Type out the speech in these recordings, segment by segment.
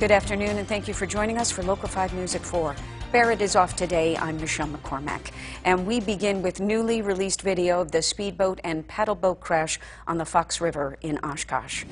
Good afternoon, and thank you for joining us for Local 5 News at 4. Barrett is off today. I'm Michelle McCormack. And we begin with newly released video of the speedboat and paddleboat crash on the Fox River in Oshkosh.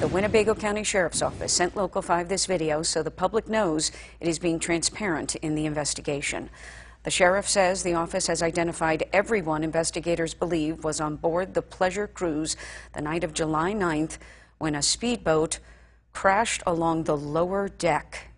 The Winnebago County Sheriff's Office sent Local 5 this video so the public knows it is being transparent in the investigation. The sheriff says the office has identified everyone investigators believe was on board the pleasure cruise the night of July 9th when a speedboat crashed along the lower deck.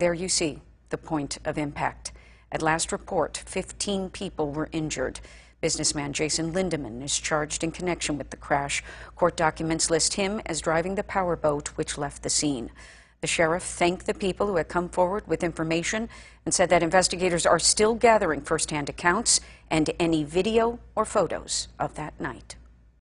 There you see the point of impact. At last report, 15 people were injured. Businessman Jason Lindeman is charged in connection with the crash. Court documents list him as driving the powerboat which left the scene. The sheriff thanked the people who had come forward with information and said that investigators are still gathering firsthand accounts and any video or photos of that night.